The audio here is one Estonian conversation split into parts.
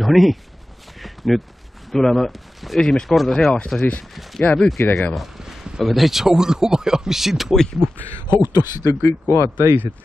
Nonii, nüüd tuleme esimest korda see aasta siis jääpüüki tegema. aga täitsa hullumaja, mis siin toimub. autosid on kõik kohad täis, et,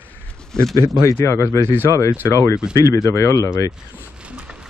et, et ma ei tea, kas me siin saame üldse rahulikult filmida või olla või,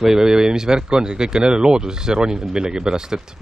või, või, või mis värk on, see kõik on jälle loodusesse roninud millegipärast, et,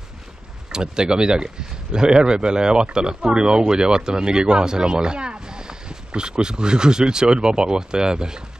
et ega midagi. Lähme järve peale ja vaatame, puurime augud ja vaatame mingi koha seal omale, kus, kus, kus, kus üldse on vaba kohta jää peal.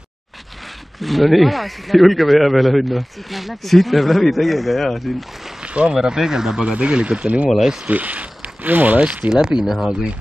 Nonii, julgeme jää peale minna siit näeb läbi täiega ja siin kaamera peegeldab, aga tegelikult on jumala hästi, jumala hästi läbi näha, kui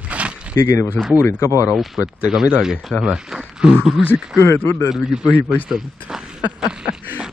keegi on juba seal puurinud ka paar auku, et ega midagi, lähme. sihuke kõhe tunne on, mingi põhi paistab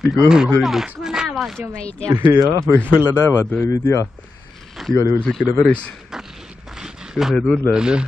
nagu õhus õnneks. näevad ju meid ja jah, võib-olla näevad, ei tea. igal juhul siukene päris kõhe tunne on jah.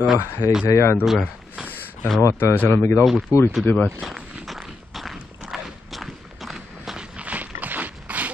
ah, ei, see jää on tugev. Lähme vaatame, seal on mingid augud puuritud juba, et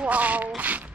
wow.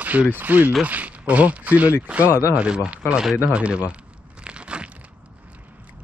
päris pull jah. ohoh, siin olid kalad näha juba, kalad olid näha siin juba.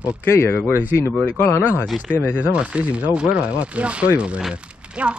okei okay,, aga kui siin juba oli kala näha, siis teeme seesamasse esimese augu ära ja vaatame, mis toimub, onju. jah,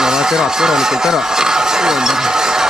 ja vaja terad korralikult ära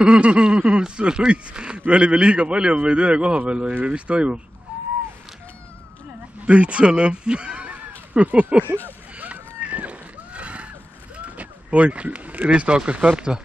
sa raisk, me olime liiga palju meid ühe koha peal või või mis toimub? täitsa lõpp. oih, Risto hakkas kartma.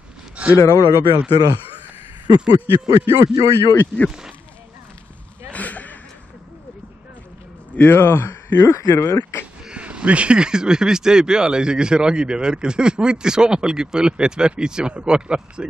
mine Raunaga pealt ära. oi, oi, oi, oi, oi. jaa, jõhker värk. Mingi, vist jäi peale isegi see ragine värk, et võttis omalgi põlved värisema korraks.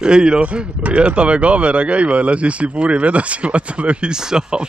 ei noh, jätame kaamera käima ja las siis siin puurime edasi, vaatame, mis saab.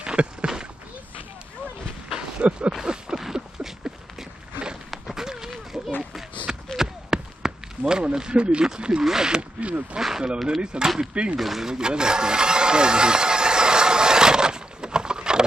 ma arvan, et see oli lihtsalt mingi hea peaks piisavalt paks olema, see lihtsalt mingid pinged või mingid asjad.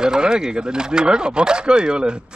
ära räägi, ega ta nüüd nii väga paks ka ei ole, et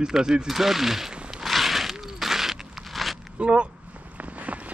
mis ta siin siis on? no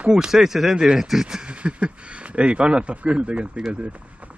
kuus-seitse sentimeetrit. ei, kannatab küll tegelikult, ega see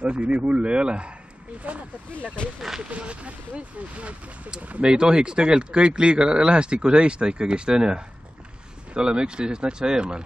asi nii hull ei ole. ei kannatab küll, aga lihtsalt, kui ma oleks natuke võimsam, siis ma oleks sisse kukkunud. me ei tohiks tegelikult kõik liiga lähestikku seista ikkagist, onju. et oleme üksteisest natsa eemal.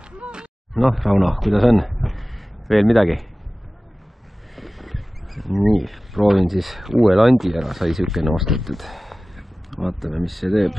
noh, Rauno, kuidas on? veel midagi? nii, proovin siis uue landi ära, sai siukene ostetud. Vaatame, mis see teeb.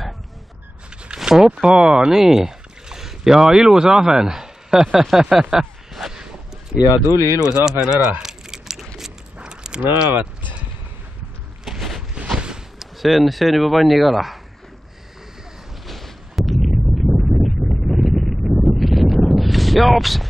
opa, nii. ja ilus ahven ja tuli ilus ahven ära. no vot see on, see on juba pannikala. joops.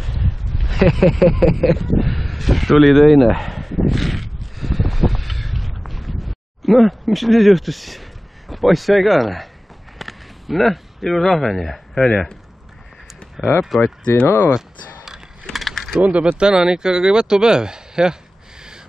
tuli teine. noh, mis nüüd juhtus siis? Poiss sai ka noh. noh, ilus ahven ju, onju. Läheb kotti, no vot. tundub, et täna on ikkagi võtupäev, jah.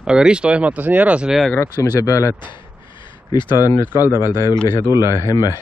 aga Risto ehmatas nii ära selle jääga raksumise peale, et Risto on nüüd kalda peal, ta ei julge siia tulla ja emme,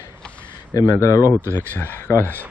emme on talle lohutuseks seal kaasas.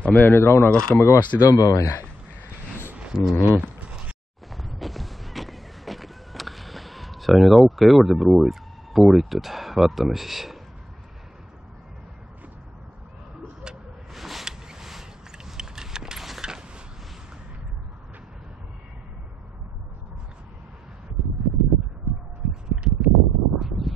aga meie nüüd Raunaga hakkame kõvasti tõmbama onju. -hmm. sai nüüd auke juurde pruuvi- puuritud, vaatame siis.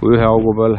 Kui ühe augu peal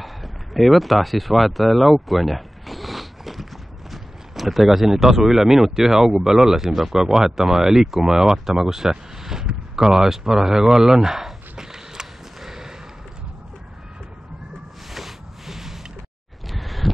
ei võta, siis vaheta jälle auku onju. et ega siin ei tasu üle minuti ühe augu peal olla, siin peab kogu aeg vahetama ja liikuma ja vaatama, kus see kala just parasjagu all on.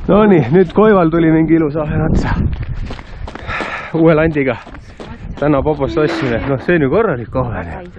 Nonii, nüüd Koival tuli mingi ilus ahven otsa. uue landiga täna vabast ostsin, et noh, see on ju korralik ahvel.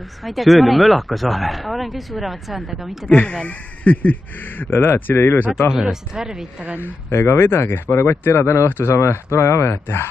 see on ju mölakas ahvel. olen küll suuremat saanud, aga mitte talvel no näed, siin on ilusad ahvelad. ilusad värvid tal on. ega midagi, pane kotti ära, täna õhtul saame tore ahvelat teha.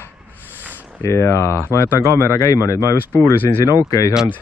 ja ma jätan kaamera käima nüüd, ma just puurisin siin auke okay,, ei saanud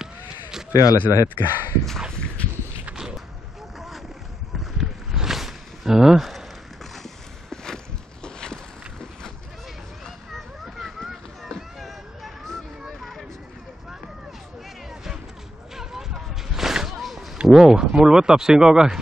peale seda hetke. ahah Wow, mul võtab siin kogu aeg.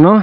noh.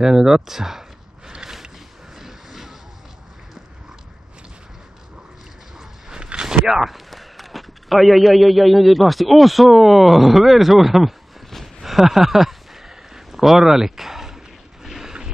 jää nüüd otsa. jaa. ai, ai, ai, ai, ai, nüüd jäi pahasti. ossoo, veel suurem. korralik,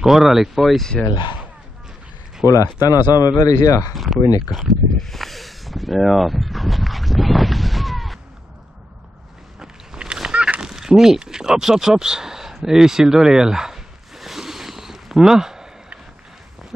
korralik poiss jälle kuule, täna saame päris hea hunniku. jaa. nii, ops, ops, ops, issil tuli jälle. noh,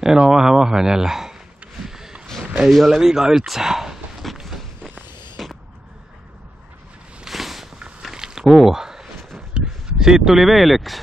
enam-vähem ahven jälle. ei ole viga üldse. oo, siit tuli veel üks.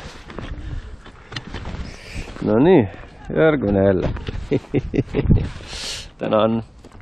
Nonii, järgmine jälle. täna on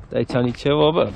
täitsa nitševo päev.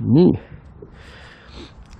nii,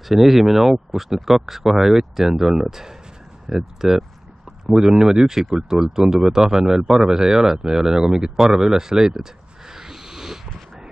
see on esimene auk, kust nüüd kaks kohe jotti on tulnud. et eh, muidu on niimoodi üksikult tulnud, tundub, et ahven veel parves ei ole, et me ei ole nagu mingit parve üles leidnud.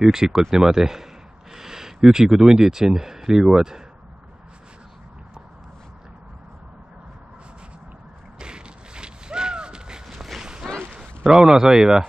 üksikult niimoodi, üksikud hundid siin liiguvad Rauno sai või?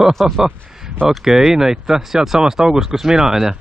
okei, näita sealtsamast august, kus mina onju.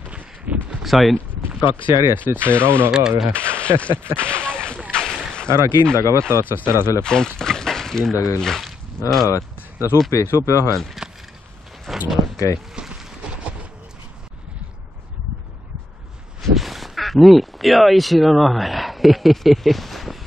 sain kaks järjest, nüüd sai Rauno ka ühe. ära kindaga võta otsast ära, see läheb konks kinda külge. no vot, no supi, supiahven. okei okay.. nii, ja issil on ahven.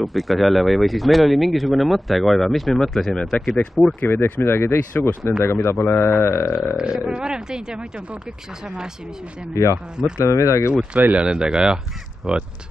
supikas jälle või, või siis meil oli mingisugune mõte, Koiva, mis me mõtlesime, et äkki teeks purki või teeks midagi teistsugust nendega, mida pole. mida pole varem teinud ja muidu on kogu aeg üks ja sama asi, mis me teeme. jah, mõtleme midagi uut välja nendega, jah, vot.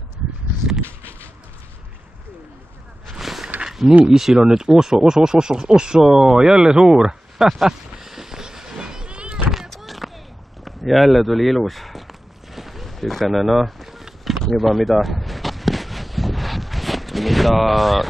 nii, issil on nüüd osso, osso, osso, osso, osso, jälle suur. jälle tuli ilus. niisugune noh, juba mida, mida,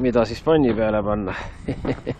mida siis panni peale panna.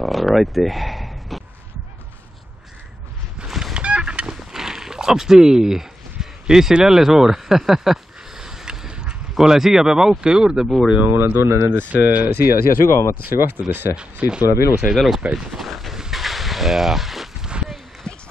Alrighty. hopsti, issil jälle suur. kuule, siia peab auke juurde puurima, mul on tunne nendesse siia, siia sügavamatesse kohtadesse, siit tuleb ilusaid elukaid. ja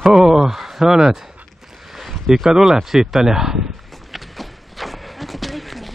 oh,, no näed, ikka tuleb siit on ju.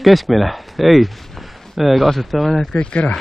keskmine, ei, me kasutame need kõik ära.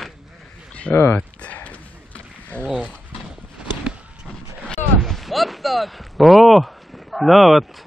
vot. oo, no vot.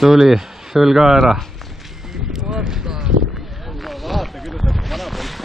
tuli sul ka ära.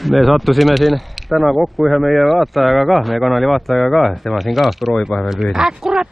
me sattusime siin täna kokku ühe meie vaatajaga ka, meie kanali vaatajaga ka, tema siin ka proovib vahepeal püüda. kurat,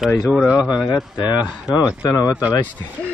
sai suure ahvena kätte ja no täna võtab hästi.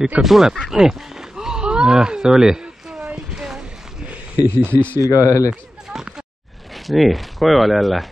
Ikka tuleb, jah, see oli. issi ka veel üks. nii, koival jälle.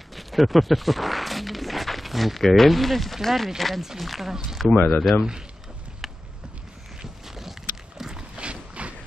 okei okay., ilusate värvidega on siin tavaliselt. tumedad jah.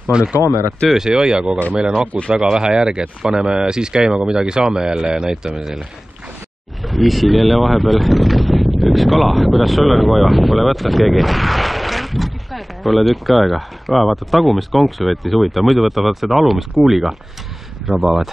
ma nüüd kaamerat töös ei hoia kogu aeg, meil on akud väga vähe järgi, et paneme siis käima, kui midagi saame jälle ja näitame teile. issil jälle vahepeal üks kala, kuidas sul on koiva, pole võtnud keegi? Pole tükk aega. vaata tagumist konksu võttis, huvitav, muidu võtavad seda alumist kuuliga, rabavad.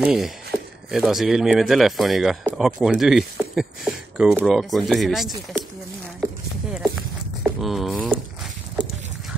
nii, edasi filmime telefoniga, aku on tühi. GoPro aku on tühi vist. mm..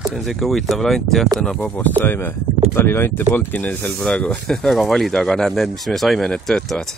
see on siuke huvitav lant jah, täna Bobost saime. talilante polnudki neil seal praegu väga valida, aga näed, need, mis me saime, need töötavad.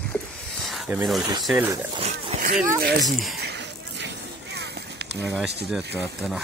Ja minul siis selline, selline asi. väga hästi töötavad täna.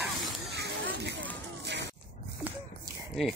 nii,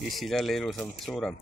issil jälle ilusam, suurem,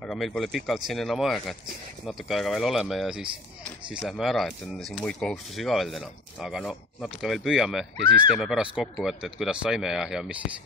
aga meil pole pikalt siin enam aega, et natuke aega veel oleme ja siis siis lähme ära, et on siin muid kohustusi ka veel täna. aga no natuke veel püüame ja siis teeme pärast kokkuvõtted, kuidas saime ja, ja mis siis,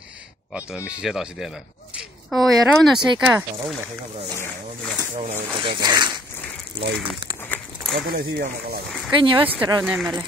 vaatame, mis siis edasi teeme. oo ja Rauno sai ka. Rauno sai ka praegu mine, Rauno võib ka teha laivis. No tule siia oma kalaga. kõnni vastu Rauno emmele.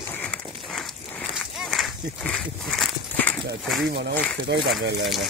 tead, see viimane auk, see toidab jälle onju.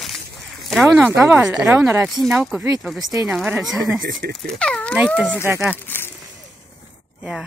Rauno on kaval, Rauno läheb sinna auku püüdma, kus teine on varem saanud. näita seda ka. jaa,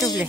tubli.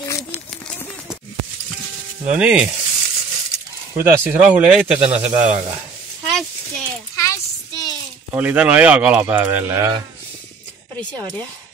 no nii, kuidas siis rahule jäite tänase päevaga? hästi, hästi. oli täna hea kalapäev jälle jah? päris hea oli jah.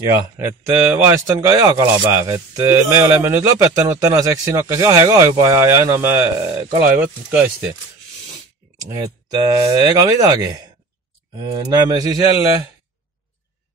jah, et äh, vahest on ka hea kalapäev, et äh, me oleme nüüd lõpetanud tänaseks, siin hakkas jahe ka juba ja, ja enam äh, kala ei võtnud tõesti. et äh, ega midagi. näeme siis jälle,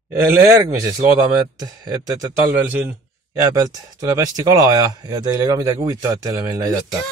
jälle järgmises, loodame, et, et, et, et talvel siin jää pealt tuleb hästi kala ja, ja teile ka midagi huvitavat jälle meil näidata.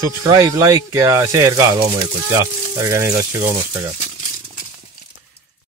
Subscribe, like ja share ka loomulikult, jah, ärge neid asju ka unustage